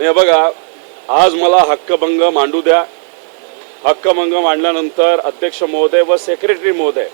नाही बघा आज मला हक्कभंग मांडू द्या. हक्कभंग मांडल्यानंतर अध्यक्ष महोदय व सेक्रेटरी महोदय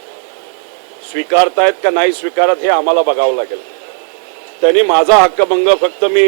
स्वीकारतायत का नाही स्वीकारत हे आम्हाला बघावं लागेल. त्यांनी माझा हक्कभंग फक्त मी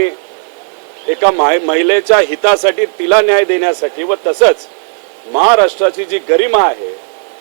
एका माय महिलेच्या हितासाठी तिला न्याय देण्यासाठी व तसंच महाराष्ट्राची जी गरिमा आहे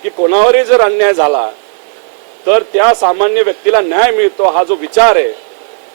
की कोणावरही जर अन्याय झाला तर त्या सामान्य व्यक्तीला न्याय मिळतो हा जो विचार आहे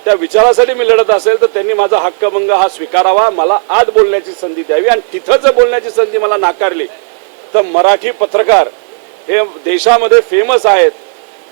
त्या विचारासाठी मी लढत असेल तर त्यांनी माझा हक्कभंग हा स्वीकारावा मला आज बोलण्याची संधी द्यावी आणि तिथं जर बोलण्याची संधी मला नाकारली तर मराठी पत्रकार हे देशामध्ये फेमस आहेत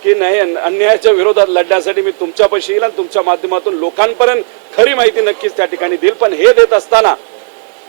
की नाही अन्यायाच्या विरोधात लढण्यासाठी मी तुमच्यापाशी येईल आणि तुमच्या माध्यमातून लोकांपर्यंत खरी माहिती नक्कीच त्या ठिकाणी देईल. पण हे देत असताना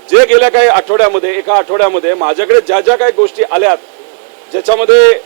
जे गेल्या काही आठवड्यामध्ये एका आठवड्यामध्ये माझ्याकडे ज्या ज्या काही गोष्टी आल्यात ज्याच्यामध्ये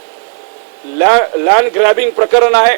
लँड ग्रॅबिंग प्रकरण आहे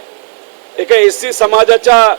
एका एस सी समाजाच्या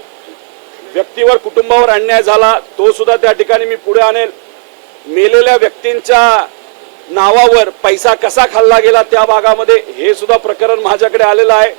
व्यक्तीवर कुटुंबावर अन्याय झाला तो सुद्धा त्या ठिकाणी मी पुढे आणेल. मेलेल्या व्यक्तींच्या नावावर पैसा कसा खाल्ला गेला त्या भागामध्ये हे सुद्धा प्रकरण माझ्याकडे आलेलं आहे.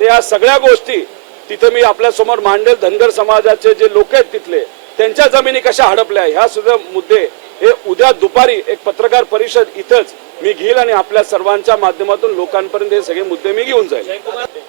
ते या सगळ्या गोष्टी तिथं मी आपल्यासमोर मांडेल. धनगर समाजाचे जे लोक आहेत तिथले त्यांच्या जमिनी कशा हडपल्या ह्या सुद्धा मुद्दे हे उद्या दुपारी एक पत्रकार परिषद इथंच मी घेईल आणि आपल्या सर्वांच्या माध्यमातून लोकांपर्यंत हे सगळे मुद्दे मी घेऊन जाईल.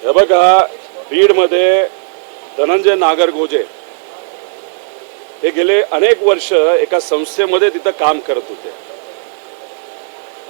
हे बघा बीडमध्ये धनंजय नागरगोजे हे गेले अनेक वर्ष एका संस्थेमध्ये तिथं काम करत होते.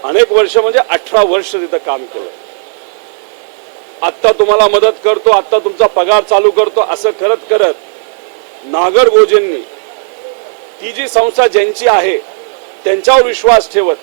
अनेक वर्ष म्हणजे अठरा वर्ष तिथं काम केलं. आत्ता तुम्हाला मदत करतो आत्ता तुमचा पगार चालू करतो असं करत करत नागर गोजेंनी ती जी संस्था ज्यांची आहे त्यांच्यावर विश्वास ठेवत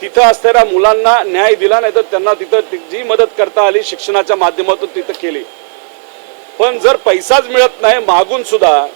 तिथं असणाऱ्या मुलांना न्याय दिला नाही तर त्यांना तिथं जी मदत करता आली शिक्षणाच्या माध्यमातून तिथं केली. पण जर पैसाच मिळत नाही मागून सुद्धा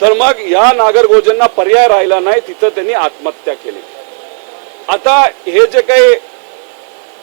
तर मग या नागरगोजनना पर्याय राहिला नाही तिथं त्यांनी आत्महत्या केली. आता हे जे काही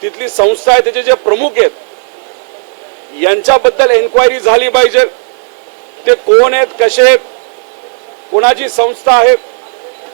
तिथली संस्था आहे त्याचे जे प्रमुख आहेत यांच्याबद्दल एन्क्वायरी झाली पाहिजे. ते कोण आहेत कसे आहेत कोणाची संस्था आहे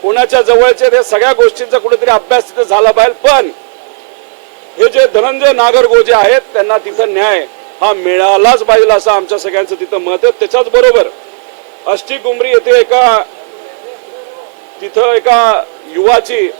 कोणाच्या जवळचे ते सगळ्या गोष्टींचा कुठेतरी अभ्यास तिथे झाला पाहिजे. पण हे जे धनंजय नागरगोजे आहेत त्यांना तिथं न्याय हा मिळालाच पाहिजे असं आमच्या सगळ्यांचं तिथं मत आहे. त्याच्याच बरोबर अष्टी कुंबरी येथे एका तिथं एका युवाची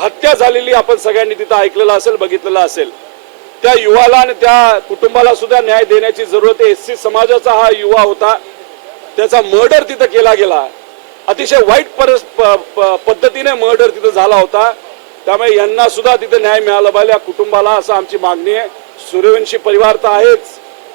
हत्या झालेली आपण सगळ्यांनी तिथं ऐकलेलं असेल बघितलेलं असेल. त्या युवाला आणि त्या कुटुंबाला सुद्धा न्याय देण्याची जरूरत आहे. एस सी समाजाचा हा युवा होता. त्याचा मर्डर तिथं केला गेला. अतिशय वाईट परस प- पद्धतीने मर्डर तिथं झाला होता. त्यामुळे यांना सुद्धा तिथं न्याय मिळाला पाहिजे. या कुटुंबाला असं आमची मागणी आहे. सूर्यवंशी परिवार तर आहेच.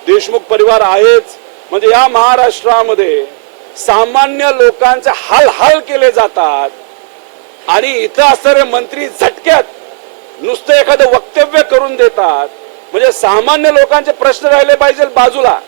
देशमुख परिवार आहेच. म्हणजे या महाराष्ट्रामध्ये सामान्य लोकांचे हाल हाल केले जातात आणि इथं असणारे मंत्री झटक्यात नुसतं एखादं वक्तव्य करून देतात. म्हणजे सामान्य लोकांचे प्रश्न राहिले पाहिजे बाजूला.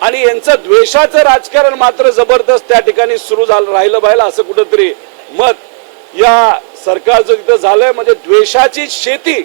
आणि यांचं द्वेषाचं राजकारण मात्र जबरदस्त त्या ठिकाणी सुरू झालं राहिलं पाहिजे असं कुठंतरी. मत या सरकारचं तिथं झालंय म्हणजे द्वेषाची शेती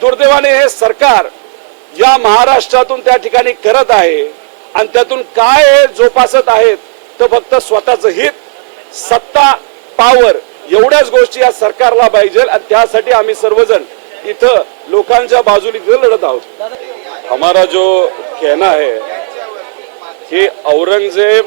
दुर्दैवाने हे सरकार या महाराष्ट्रातून त्या ठिकाणी करत आहे. आणि त्यातून काय जोपासत आहेत तर फक्त स्वतःचं हित सत्ता पावर एवढ्याच गोष्टी या सरकारला पाहिजे आणि त्यासाठी आम्ही सर्वजण इथं लोकांच्या बाजूने इथं लढत आहोत. हमारा जो कहना है की औरंगजेब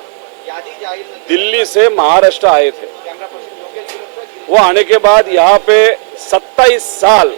दिल्ली से महाराष्ट्र आए थे। वो आने के बाद यहाँ पे 27 साल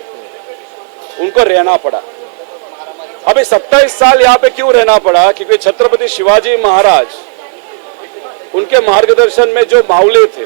उनको रहना पड़ा। अभी 27 साल यहाँ पे क्यों रहना पड़ा? क्योंकि छत्रपति शिवाजी महाराज, उनके मार्गदर्शन में जो मावले थे,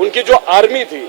उनकी जो आर्मी थी,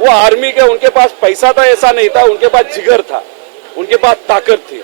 वो आर्मी के, उनके पास पैसा था, ऐसा नहीं था, उनके पास जिगर था, उनके पास ताकत थी।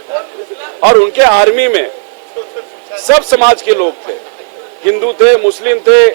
और उनके आर्मी में सब समाज के लोग थे। हिंदू थे, मुस्लिम थे,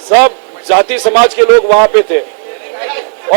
सब जाति समाज के लोग वहाँ पे थे।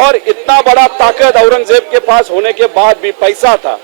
और इतना बड़ा ताकत औरंगज़ेब के पास होने के बाद भी पैसा था।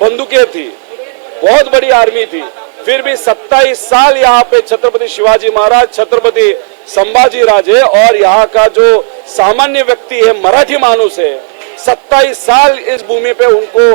बंदूकें थी, बहुत बड़ी आर्मी थी। फिर भी 27 साल यहाँ पे छत्रपति शिवाजी महाराज, छत्रपति संभाजी राजे और यहाँ का जो सामान्य व्यक्ति है, मराठी मानुस है 27 साल इस भूमि पे उनको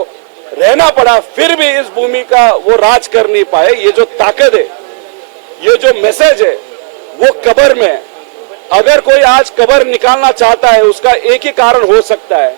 रहना पड़ा। फिर भी इस भूमि का वो राज कर नहीं पाए। ये जो ताकत है, ये जो मैसेज है, वो कबर में अगर कोई आज कबर निकालना चाहता है, उसका एक ही कारण हो सकता है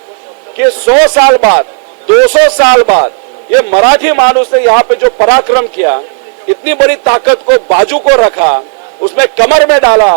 कि 100 साल बाद 200 साल बाद ये मराठी मानुस ने यहाँ पे जो पराक्रम किया, इतनी बड़ी ताकत को, बाजू को रखा, उसमें कमर में डाला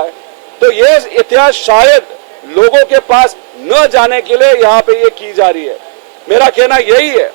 तो ये इतिहास शायद लोगों के पास न जाने के लिए यहाँ पे ये की जा रही है। मेरा कहना यही है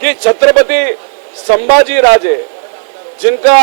कि छत्रपति संभाजी राजे, जिनका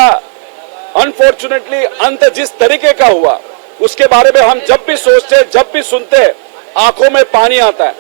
अनफॉर्चुनेटली अंत जिस तरीके का हुआ, उसके बारे में हम जब भी सोचते, जब भी सुनते, आँखों में पानी आता है।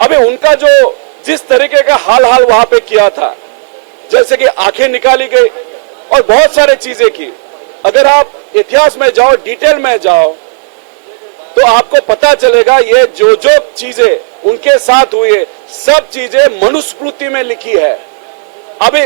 अभी उनका जो जिस तरीके का हाल हाल वहाँ पे किया था, जैसे कि आँखें निकाली गई और बहुत सारे चीज़ें की। अगर आप इतिहास में जाओ, डिटेल में जाओ तो आपको पता चलेगा ये जो जो चीज़ें उनके साथ हुई है, सब चीज़ें मनुस्मृति में लिखी है। अभी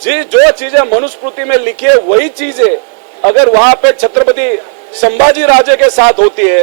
जी, जो चीज़ें मनुस्मृति में लिखी है, वही चीज़ें अगर वहाँ पे छत्रपति संभाजी राजे के साथ होती है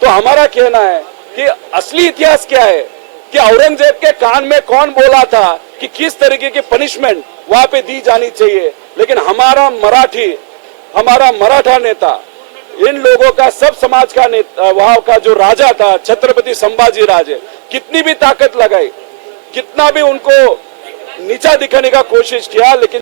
तो हमारा कहना है कि असली इतिहास क्या है? कि औरंगज़ेब के कान में कौन बोला था कि किस तरीके की पनिशमेंट वहाँ पे दी जानी चाहिए। लेकिन हमारा मराठी, हमारा मराठा नेता, इन लोगों का, सब समाज का नेता, वहाँ का जो राजा था, छत्रपति संभाजी राजे, कितनी भी ताकत लगाई, कितना भी उनको नीचा दिखाने का कोशिश किया, लेकिन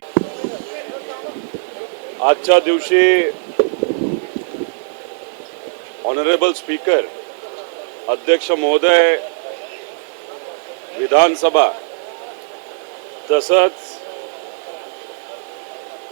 आजच्या दिवशी ऑनरेबल स्पीकर अध्यक्ष महोदय विधानसभा. तसंच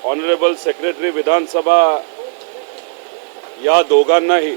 ऑनरेबल सेक्रेटरी विधानसभा या दोघांनाही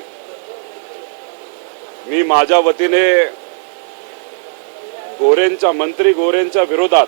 मी माझ्या वतीने गोरेंच्या मंत्री गोरेंच्या विरोधात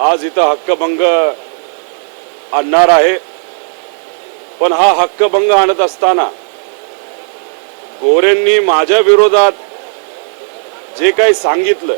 आज इथं हक्कभंग आणणार आहे. पण हा हक्कभंग आणत असताना गोरेंनी माझ्या विरोधात जे काही सांगितलं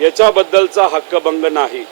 याच्याबद्दलचा हक्कभंग नाही.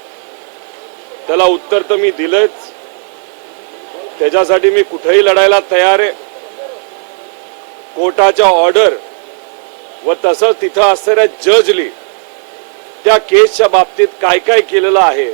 त्याला उत्तर तर मी दिलंच. त्याच्यासाठी मी कुठेही लढायला तयार आहे. कोर्टाच्या ऑर्डर व तसंच तिथं असणाऱ्या जजली त्या केसच्या बाबतीत काय काय केलेलं आहे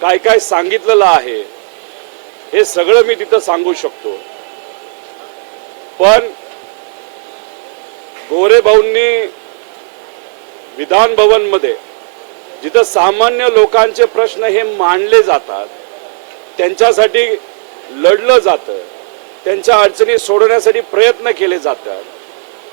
काय काय सांगितलेलं आहे हे सगळं मी तिथं सांगू शकतो. पण गोरे भाऊंनी विधान भवनमध्ये जिथं सामान्य लोकांचे प्रश्न हे मांडले जातात त्यांच्यासाठी लढलं जातं त्यांच्या अडचणी सोडवण्यासाठी प्रयत्न केले जातात.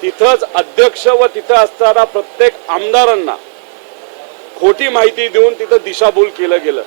तिथंच अध्यक्ष व तिथं असणारा प्रत्येक आमदारांना खोटी माहिती देऊन तिथं दिशाभूल केलं गेलं.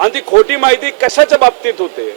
आणि ती खोटी माहिती कशाच्या बाबतीत होते?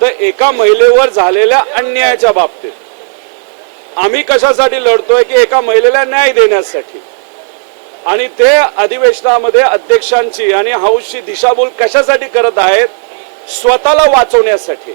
तर एका महिलेवर झालेल्या अन्यायाच्या बाबतीत. आम्ही कशासाठी लढतोय की एका महिलेला न्याय देण्यासाठी? आणि ते अधिवेशनामध्ये अध्यक्षांची आणि हाऊसची दिशाभूल कशासाठी करत आहेत? स्वतःला वाचवण्यासाठी.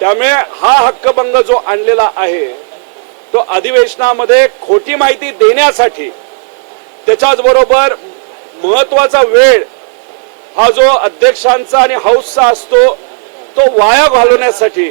त्यामुळे हा हक्कभंग जो आणलेला आहे तो अधिवेशनामध्ये खोटी माहिती देण्यासाठी त्याच्याच बरोबर महत्त्वाचा वेळ हा जो अध्यक्षांचा आणि हाऊसचा असतो तो वाया घालवण्यासाठी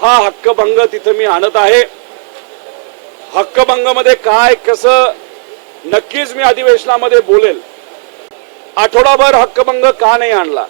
हा हक्कभंग तिथं मी आणत आहे. हक्कभंगमध्ये काय कसं नक्कीच मी अधिवेशनामध्ये बोलेल. आठवडाभर हक्कभंग का नाही आणला?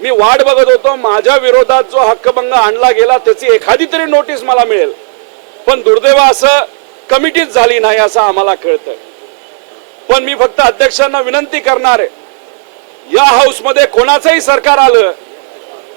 मी वाट बघत होतो माझ्या विरोधात जो हक्कभंग आणला गेला त्याची एखादी तरी नोटीस मला मिळेल. पण दुर्दैव असं कमिटीच झाली नाही असं आम्हाला कळतं पण मी फक्त अध्यक्षांना विनंती करणार आहे या हाऊसमध्ये कोणाचंही सरकार आलं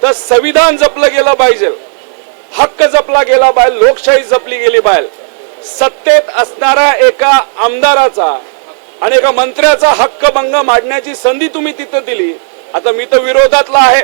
तर संविधान जपलं गेलं पाहिजे. हक्क जपला गेला पाहिजे लोकशाही जपली गेली पाहिजे. सत्तेत असणाऱ्या एका आमदाराचा आणि एका मंत्र्याचा हक्कभंग मांडण्याची संधी तुम्ही तिथं दिली. आता मी तर विरोधातला आहे.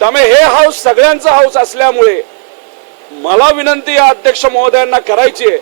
त्यामुळे हे हाऊस सगळ्यांचं हाऊस असल्यामुळे मला विनंती या अध्यक्ष महोदयांना करायची आहे.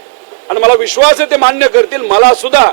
आणि मला विश्वास आहे ते मान्य करतील. मला सुद्धा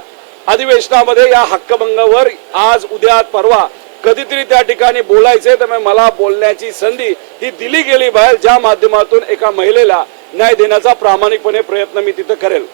अधिवेशनामध्ये या हक्कभंगावर आज उद्या परवा कधीतरी त्या ठिकाणी बोलायचंय. त्यामुळे मला बोलण्याची संधी ही दिली गेली बाहेर ज्या माध्यमातून एका महिलेला न्याय देण्याचा प्रामाणिकपणे प्रयत्न मी तिथं करेल.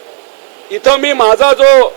इथं मी माझा जो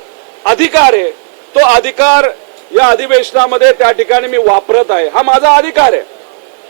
अधिकार आहे तो अधिकार या अधिवेशनामध्ये त्या ठिकाणी मी वापरत आहे. हा माझा अधिकार आहे.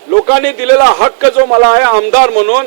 लोकांनी दिलेला हक्क जो मला आहे आमदार म्हणून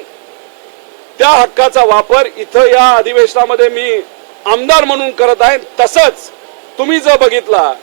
त्या हक्काचा वापर इथं या अधिवेशनामध्ये मी आमदार म्हणून करत आहे. तसंच तुम्ही जर बघितला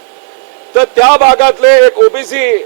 तर त्या भागातले एक ओबीसी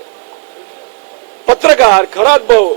पत्रकार खरात भाऊ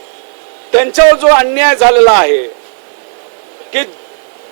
त्यांच्यावर जो अन्याय झालेला आहे की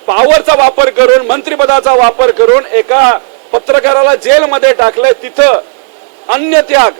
पॉवरचा वापर करून मंत्रिपदाचा वापर करून एका पत्रकाराला जेलमध्ये टाकलंय तिथं अन्य त्याग.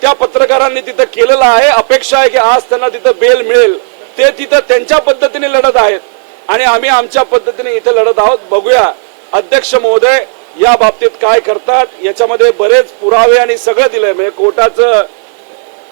त्या पत्रकारांनी तिथं केलेलं आहे. अपेक्षा आहे की आज त्यांना तिथं बेल मिळेल. ते तिथं त्यांच्या पद्धतीने लढत आहेत. आणि आम्ही आमच्या पद्धतीने इथे लढत आहोत. बघूया अध्यक्ष महोदय या बाबतीत काय करतात. याच्यामध्ये बरेच पुरावे आणि सगळं दिलंय. म्हणजे कोर्टाचं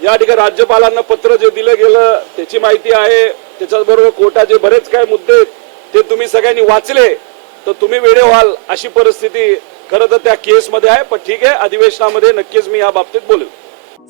या ठिकाणी राज्यपालांना पत्र जे दिलं गेलं त्याची माहिती आहे. त्याच्याबरोबर कोर्टाचे बरेच काय मुद्दे आहेत, ते तुम्ही सगळ्यांनी वाचले तर तुम्ही वेळे व्हाल अशी परिस्थिती खरं तर त्या केसमध्ये आहे पण ठीक आहे अधिवेशनामध्ये नक्कीच मी या बाबतीत बोलू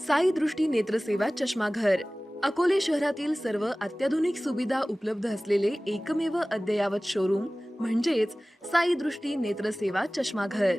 साई दृष्टी नेत्रसेवा चष्माघर. अकोले शहरातील सर्व अत्याधुनिक सुविधा उपलब्ध असलेले एकमेव अद्ययावत शोरूम म्हणजेच साई दृष्टी नेत्रसेवा चष्माघर.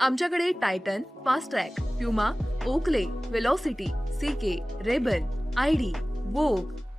आमच्याकडे Titan fast track Puma Oakley velocity CK Ray Ban ID Vogue